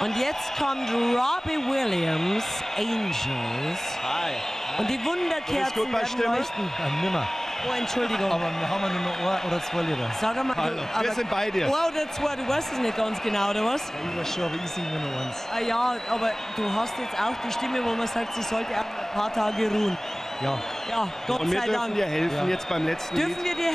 Und jetzt kommt Robbie Williams, Angels. Hi. Und die Wunderkerzen gut bei werden Stimme? leuchten. Ja, nimmer. Oh, Entschuldigung. Aber wir haben ja nur noch ein oder zwei Lieder. Sag mal, Hallo, du, wir sind bei dir. ein oder zwei, du weißt es nicht ganz genau, oder was? Ja, ich weiß schon, aber ich singe nur noch eins. Ah ja, aber du hast jetzt auch die Stimme, wo man sagt, sie sollte auch ein paar Tage ruhen. Ja, Ja, Gott Und wir sei dürfen Dank. dir helfen Ja. jetzt beim letzten Lied. Dürfen wir dir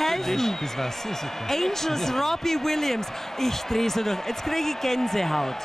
helfen? das war so super. Angels, Robbie Williams. Ich drehe so durch. Jetzt kriege ich Gänsehaut.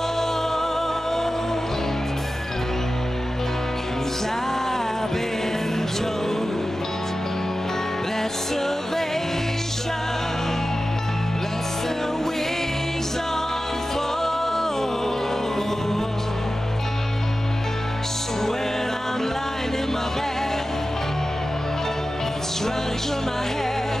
It's running through my head.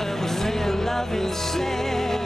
I'm afraid of love instead.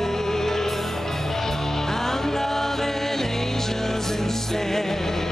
I'm loving angels instead.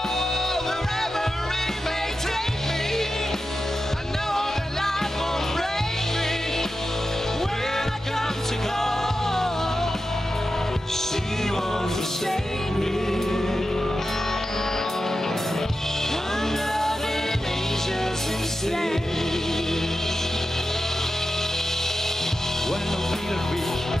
When feeling weak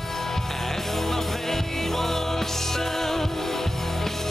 and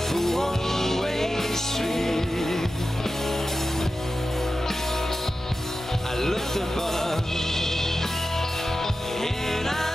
for one-way street. I looked above and I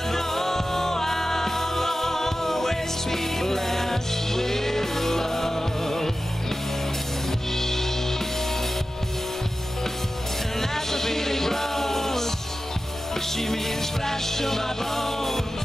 She means flesh to my bones.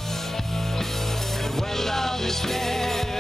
And when love is there,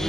Come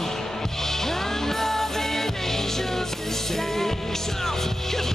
on. I'm loving angels to sing. Shout, give.